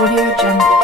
Audio Jungle.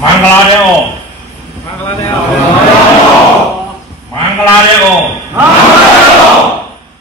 Mangladewo. Mangladewo.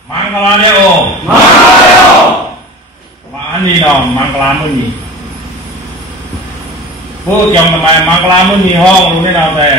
Mangladewo. Mani no Manglamuni. พวกยังทำไมมังกลามุนีห้องรู้ไม่เอาแต่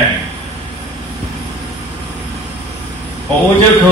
โอ้เจ้าคื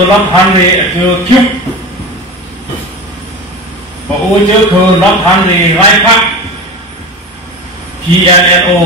PNNO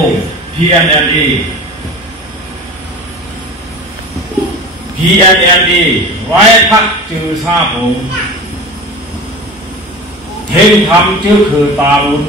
PNNA PNNA ไว้พักจือซาผมเทงทำจื้อคือตาลุน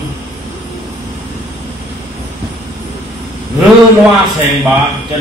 หรือว่าแสงบาจ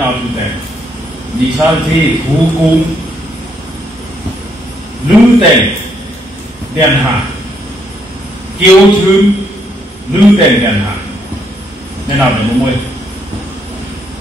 nên nào để mua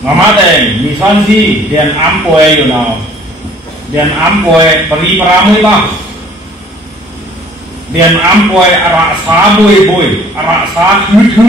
mama đèn mi phan gì đèn ám quê rồi nào. Đèn ám quê bari baramu ba. Đèn ám quê ara bùi bùi, bôi ara sa thứ thứ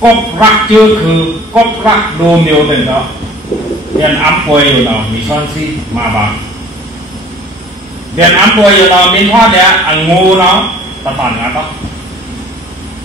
cốc rắc chưa khứ cốc rắc đồ miêu tên đó. Đèn ám quê rồi nào mi phan gì mà bằng đèn ám quê rồi nào mi hoa đẻ ăn ngô nó tập phản ngã đó.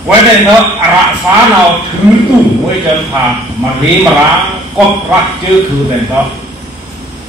ไว้ได้เถอะรักษาเราถือตุ่มไว้จนผ่ามาเรีมาระก็รักเจอคือเป็นเถอะ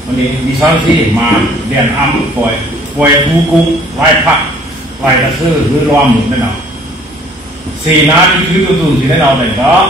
วันนี้ดิฉันสิมาเรียนอ้ำป่วยป่วยทูกุ๊ไล่พักไล่กระซื้อหรือรวมหมุนได้เนาะสี่นาที่ถือตุ่มตุ่มสิได้เราเป็นเถอะ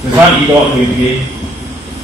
ดิฉันอีดอกเลยที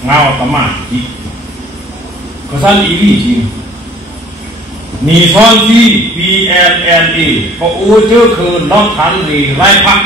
เงาตมาอีกดิฉันอีวีจริง นีซอนซี BNNA ก็อู้เจอคือน้องทันรีไล่พัก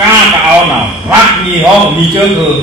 กล้าก็เอาหน่ารักมีห้องมีเจอคือ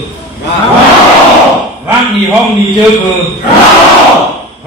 รักมีห้องมีเจอคือ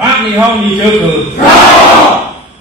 รักมีห้องมีเจอคือ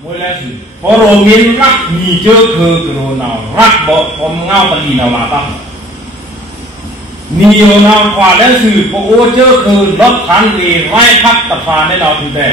มวยแล้วสิพอโรมินรักมีเจอคือกระโดนารักบอกผมเงาตะลีเอามาตั้งมีโยนาขวาแล้วสิพออู้เจอคือน้องทันรีไล่พักตะฟาในเราถึงแต่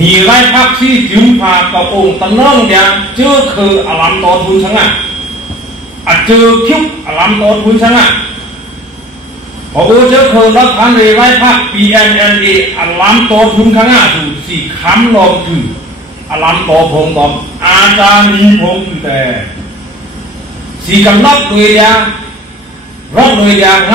มีไรพักที่จุมพากับองค์ตะน้องเดียเจอคืออลัมตอทุนชังอะอะเจอคิวอลัมตอทุนชังอะพอโอเจอคือรับพันเลยไรพัก PNNA อลัมตอ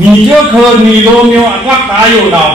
มีเจ้าเคินมีโลเมียวอันว่าตายอยู่เอก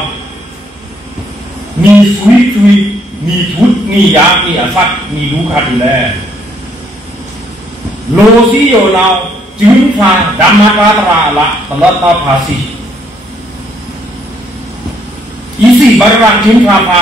มีสุยจุยมีทุตมียามีอันฟัดมีดูขัดูแลโลซิอยู่เอกจึงฟาดัมมากาตราละตลอดตาภาษีอีสี่บรังจึงฟาพา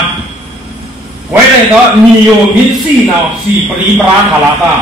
ไว้ในก็มีโยมิสี่เนาสี่ปริปราธาลาตา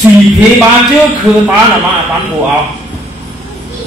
สี่เพบาเจ้อคือตาหนามาตันโบเอา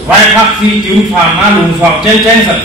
vai khắc si chứng phàm ma lùng phọc trên trên sật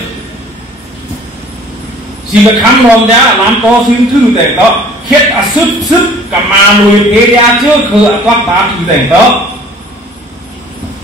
si cái khám nôm đá làm to xuyên thư để đó. Khiết à sức sức cả mà lùi thế đá chưa khờ à toát tá thư để đó.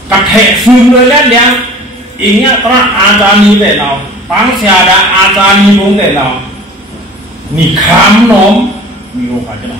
Cả thể xuyên lùi lên đá ý nhá ta à cha ni để nào. Tăng xa đã à cha ni bốn để nào. Nì khám nôm Nì lô khá chứ nào?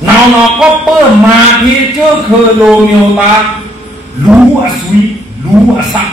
Nào nó có bơ mà thì chưa khờ lô miêu ta. รู้อสุยรู้อสัก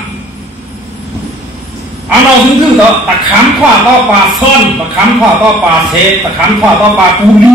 อันเราถึงถึงต่อตะขำขวาต่อปลาซ่อนตะขำขวาต่อปลาเซตะขำขวาต่อปลาปูนี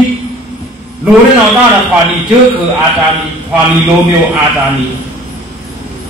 รู้ได้เราได้ละควานีเจอคืออาจารย์ควานีโลเมียวอาจารย์นี้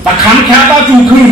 ตะขำแค่ต่อจูคืน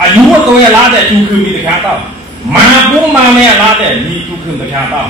อายุว่าตัวละแต่จูคืนมีต่แค่ต่อมาปุ้งมาแม่ละแต่มีจูคืนต่แค่ต่อ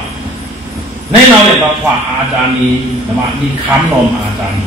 ในเราเนี่ยเราขวาอาจารย์นี้ธรรมะมีคำนมอาจารย์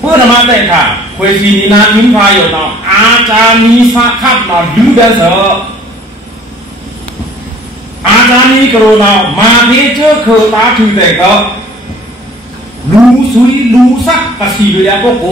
เพื่อนมาแต่ค่ะคุยสีนีนาทิ้งพายอยู่เนาะอาจารย์มีสักขับเนาะดูเดนเสออาจารย์นี้กรุณามาเทเจอคือตาถือแต่ก็รู้สุยรู้สักกสีเรียก็โก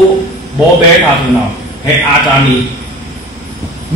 บอเบทาสุนาให้อาจารย์นี้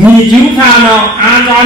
มีจิ๋วทานาอาจา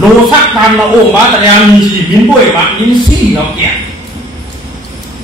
รย์นี้สักขับเอาแต่ตะถวาดลึกเต้าอาจารย์นี้เพื่อทำไมห้องนี้ได้เด็กไปซ่อนน้ำนอนเมียนขวาเต้าอาจารย์นี้รู้สักตามเราโอ้มาแต่ยังมีสีมินบุยมาอินซี่เราเกี่ย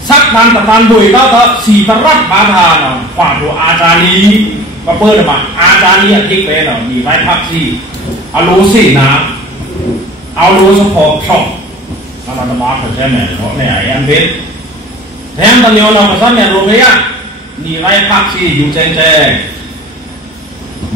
sắc đàn tập đàn bùi đó đó xì ta rắc bá thà nó khoảng đồ a cha ni và bơ được mà a cha ni thích về nó đi vai tháp xì a lô xì na a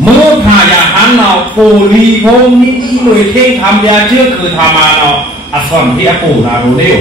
เมื่อผ่ายาหันเราโกลีโกนี้ที่เลยเท่งทำยาเชื่อคือทำมาเราอัศวินที่อปูนาโรเดว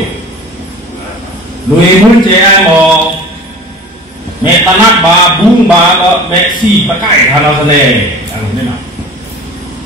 ลุยมุ่งเจ้ามอแม่ตนาบาบุ้งบาก็แม่สี่ปะไก่ทาราทะเลอาระไรนี่นะ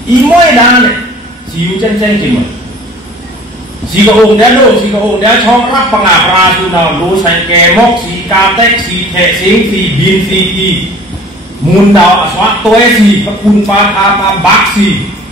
อีมวยดานเนี่ยสิวเจ้งเจ้งจิมั้ยสีกระองเดียโลกสีกระองเดียช่องรับปังอาปราดูนารู้ใส่แกมกสีกาเต็กสีแทะสีงสีบินสีที มูลดาวอสวะตัวสีพระคุณปาทาปาบักสี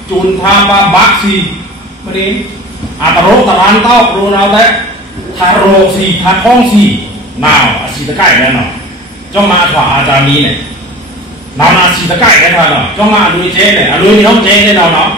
จุนทาปาบักสีมันนี้อาตโรตรานเต้าโรนาแต่ทาโรสีทาท้องสีนาวสีตะไก่แน่นอนจ้องมาถวาอาจารย์นี้เนี่ยนาวนาสีตะไก่แน่นอนจ้องมาลุยเจเนี่ยอลุยน้องเจ๊แน่นอนเนาะ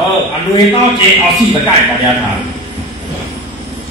เอออลุยน้องเจเอาสีตะไก่ปัญญาทาน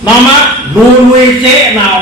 นามาลุลุยเจนาว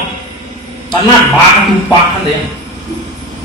ตอนนั้นบาตุปากขันเดียว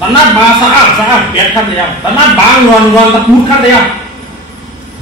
ตอนนั้นบาสะอาดสะอาดเปียกขันเดียวตอนนั้นบางอนงอนตะพูดขันเดียว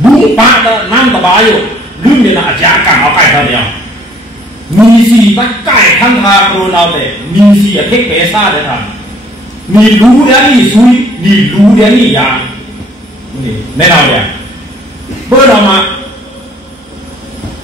บุ้งปากน้ำตะบาอยู่ลืมเนี่ยนะอาจารย์กังเอาไก่ขันเดียวมีสีตะไก่ทั้งทางโรนเอาแต่มีสีอเทคเปซ่าเดทันมีรู้เดี๋ยวนี้ซุยมีรู้เดี๋ยวนี้ยางนี่แน่นอนเนี่ยเพื่อเรามา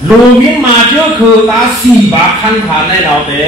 โลมินมาเจ้าคือตาสีบาคันฐานแน่นอนแต่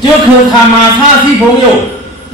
เจ้าคือทามาท่าที่พงอยู่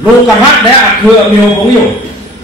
โลกระดและอัเคือเมียวผงอยู่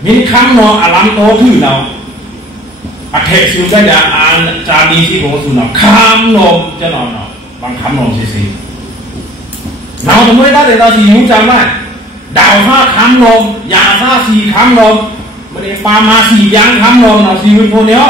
มินคันงนออลัมโตที่เราอัเทสุจะยาอานจามีที่โบสูนเราคำนมจะนอนเนอบางคำนมสิสิเราทำไม่ได้เลยเราสีหิวจำได้ดาวห้าคำนมยาห้าสี่คำนมไม่ได้ปามาสี่ยังคำนมเราสีวินโพเนีย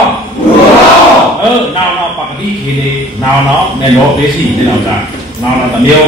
เออเราเราปกติเคเดราเนาในโลกเดซี่ที่เราจะราเราแตะเมียว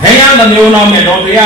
เฮียตะเมียวเนาะเมโลเดีย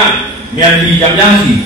เมียนดีจำยังสี่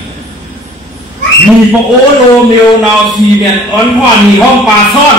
มีพระโอโลเมียวนาวสีเมียนอ้อนพ่อนีห้องปลาซ่อน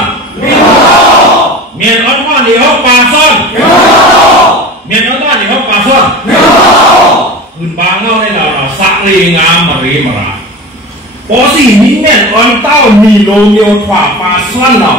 เมียนอ้อนพ่อนีห้องปลาซ่อนเมียนอ้อนพ่อนีห้องปลาซ่อนคืนบางเงาในเราเราสักเรงามมาเรมาราพอสีนี้เมียนอ้อนเต้ามีโลเมียวขวาปลาซ่อนเรา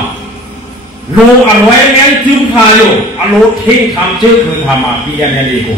โลอร่อยแม่งจึงพาอยู่อโลเท่งทำเชื่อคืนทำมาพี่แอนเอลีโก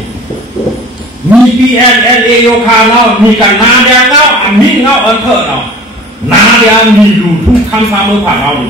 มี PNNA โยคาเนาะมีกันนาเดียเนาะอันนี้เนาะอันเถอะเนาะนาเดียมีอยู่ทุกคำสามมือผ่านเราดู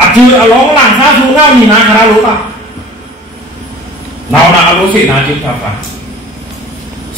อาจืออร้องหลังซาสูเนามีนาคารารู้ปะเรานาอรุสินาจิตทับปะ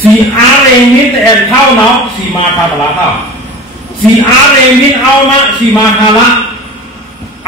สีอาเรมินแต่เท่าเนาะสีม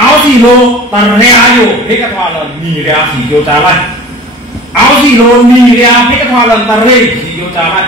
เท่าสีอาเรมินเอามาสีโลตะเรียอยู่เฮกทวาลมีเรียสีโยจาไลเอาสิโลมีเรียพิกทวาลันตะเรสิโยจามัน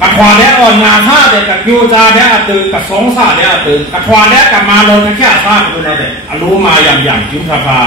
กะทวาเดอ่อนงาท่าเด็กกับโยจาเดอตึกกับสองสาเดอตึกกะทวาเดกับมาโลนแค่ซาดูนะเด็กอรู้มาอย่างอย่างจุ้มพาพา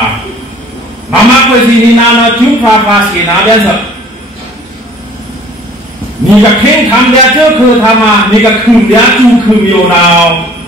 มามาคุยสินีนานาจุ้มพาพาสีนาเดนสัมีกับเข่งทำเดียเจ้าคือทำมามีกับคืนเดียจูคืนโยนาวคำซาเมื่อผ่านูทุจูคืนเดียปะโอมียนเดียวีโอเจอคือตาว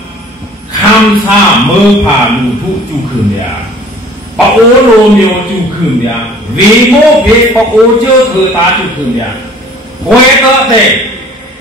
ยเตอเต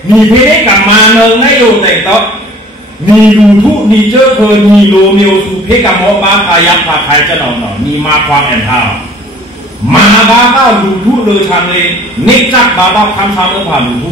มีเพได้กลับมาเนิงให้อยู่แต่ตมีดูทุนีเจอคือมีโลเมียวสูเพกับมอบาพายักพาใครจะนอนนอนมีมาความแอนท่ามาบาบ้าดูทุเลยชันเลยนิจักบาบ้าคำชาเมื่อผ่านดูทุ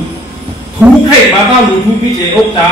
ทุกเครบาบ้าดูทุพิเจอกจ้า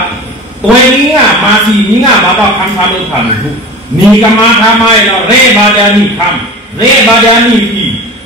Koelinga masih minga baba kam kamu kamu tu. Ni kama kama elo re badani kam re badani ti.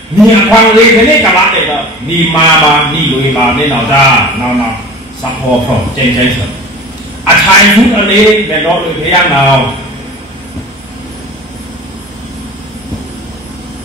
Ni akang re kene kala elo ni ma ba ni lui ba ni nao da nao nao sapo pro jen jen sen. A chai fu a le be lo lui pe yang nao.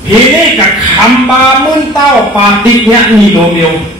Pele ka kam ba mun tao pa tik nya ni lo miu.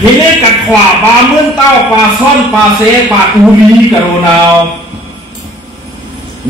ทนี่กะละเด็กนี่มาบานี่ลุยบาเนี่ยเราจ้าเราเราสัพพอพร้อมเจนใจเสร็จอาชายชุดอันนี้แม่นอเลยพยังเราพีนี่กับคำบามึนเต้าปาติเนี่ยนี่โลเดียวพีนี่กับขวาบามึนเต้าปาซ่อนปาเสปาอูลีกโรนาว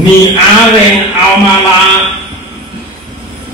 มีอาเรงเอามาลา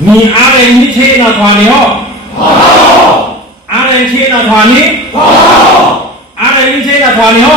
มีอาเรงนิเชนาทวานิโออาเรงเชนาทวานิอาเรงนิเชนาทวานิโอ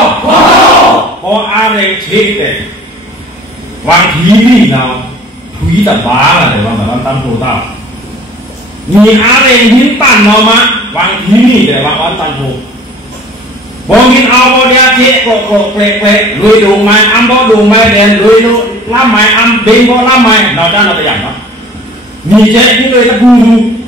พออาเรงเชเตวันทีนี่นาถุยแต่บ้าอะไรวะแบบตั้งตัวตามีอาเรงหินตันเนาะมะ วันทีนี่แต่วันวันตั้งตัวบองินเอาบอเดียเจ๊กโกเกลเกลลุยดูไม้อัมบอดูไม้เดนลุยดูล่าไม้อัมเบงบอล่าไม้เราด้านเราตัวอย่างเนาะมีเจ๊ที่เลย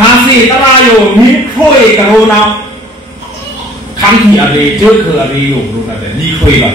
다시 따라요 니코이 가로나 간티아리 저그아리요 그러는데 니코이가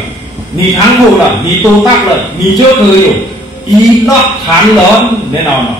니 당고라 니 또딱라 니 저그요 이나 단런 내나오나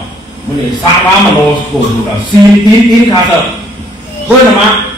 뭐니 사마마노 고르다 시티티 가서 그러나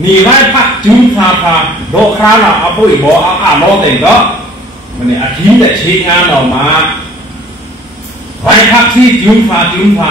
니라이 팍 증사파 노크라나 아프이 뭐 아파 노된거 뭐니 아침에 시간 나오마 ไว้พักที่จุนฟ้าจุนฟ้า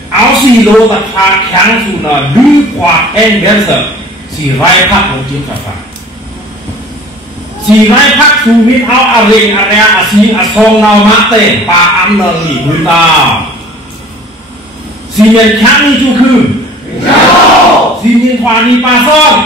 áo xì lô và tha ausnahmsloser Kernsuner Lüquatenverse. Sie reipat und jim verfahren. xì lai phát chú mít áo à rình à rea à xin à song nào mát tê Bà ăn nờ gì vui tàu xì nhận kháng ni chú khư xì nhận hòa ni bà son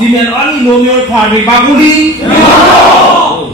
xì nhận ấn ni lô miêu hòa ni bà cú đi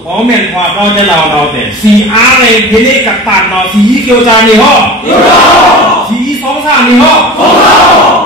Có miền hòa đo cho đào tê Xin á rèn thế nê cặp tàn đào xí kêu trà nì hò 可能谈的就ทุกอุกทักอันนี้แม่นโนชอแตกคุณสีนาว vai phát nay gì tập thà thí tập thà thí nào thỏa muốn bao à đài à đài là gì nani khu mương đài là lưu nghiệp bê lùa miếng đài là cổ áo đi có gì nani nào là mùi lè áo xì lô tập thà kháng dù là lưu quả em biến sợ xì vai phát một chiếc tập thà สีไม้พักชูมิเท้าอาเรงอาเรียอาซีอาซองนาวมาเตปาอัมเนอีมือตาสีเมียนช้างนี่จูคือสีเมียนขวานี่ปาซ่องสีเมียนอันนี่โรมิโอขวานี่ปากุลีอ๋อเมียนขวาเราจะเราเราแต่สีอาเรงเพเนกับตันเราสีเกียวจาน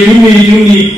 ี่ฮะสีสองส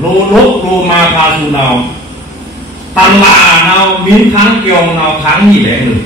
รูลุกรูมาพาสูเนาตันลาเนามิ้นทั้งเกียวเนาทั้งหีแหลงหนึ่ง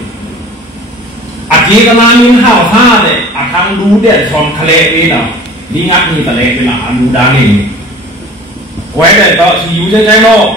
อาจีกนามิ้นข้าวท่าเนี่ยอาทั้งรูเด็ดชมทะเลนี่เนาะนี่งัดนี่ทะเลเป็นหลานดูดังเองไว้เด็ดต่อสิอยูใจใจโลก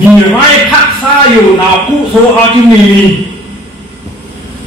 มีไม่พักซาอยู่เนากู้โซอาจิมี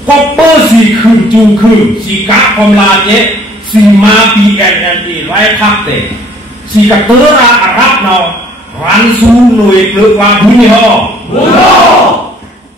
ก็เปอร์สีคืนจูคืนสีกะความลาเจสีมาปีแอนแอนดีไว้พักเด็ กะเตอราอารับเนาะ rắn su lùi bước qua bún ho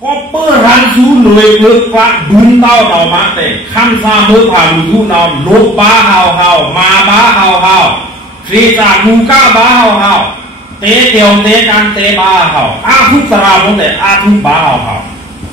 có bơ rắn su lùi bước qua bún tao nào mà để khăm sa mơ phà lù su nào lốp bá hào hào mà bá hào hào khi ta ngu ca bá hào hào tế tiểu tế can tế bá hào a thúc sa ra muốn để a thúc bá hào hào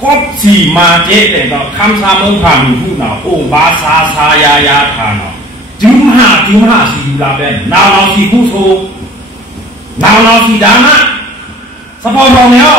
ก็สีมาเจ๊แต่ก็คำซาเมืองผ่านอยู่ผู้หนาวโอ้บาซาซายายาทานเนาะจึงห้าจึงห้าสีอ ยู่ลาเป็นนาวเราสีผู้โซนาวเราสีดานะสปอร์ตองเนี่ย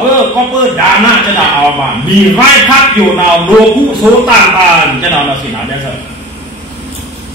เออ ก็เปิดดานะจะได้เอามามีไร่พักอยู่นาวโลกุโซต่างตานจะนาวเราสีนาเด้อ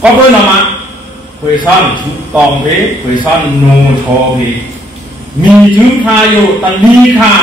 ก็เปิดเอามาคุยซ้อนชุดตองเพคุยซ้อนโนชอเพมีจึงทาอยู่ตันนี้ค่ะ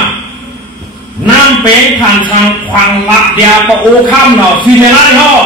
น้ำเป็นผ่านทางควังละเดียปะโอข้ามเนาะซีเมล่าเนาะ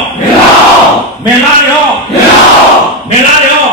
เมล่าเนาะเมล่าเนาะ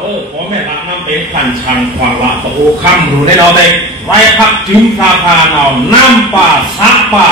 เออพอแม่ละน้ำเป็นผ่านทางควังละปะโอข้ามรู้ได้เนาเด็กไว้พักจึงพาพาเนาะน้ำป่าสักป่า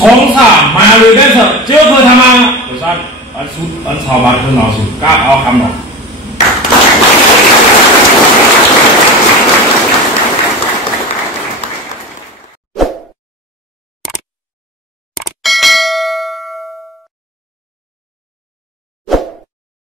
สองสามมาเลยได้เถอะเจอเพื่อทำมาเดี๋ยวสั้นอันสุดอันสาวบ้านเพื่อนเราสุดกล้าเอาคำเนาะ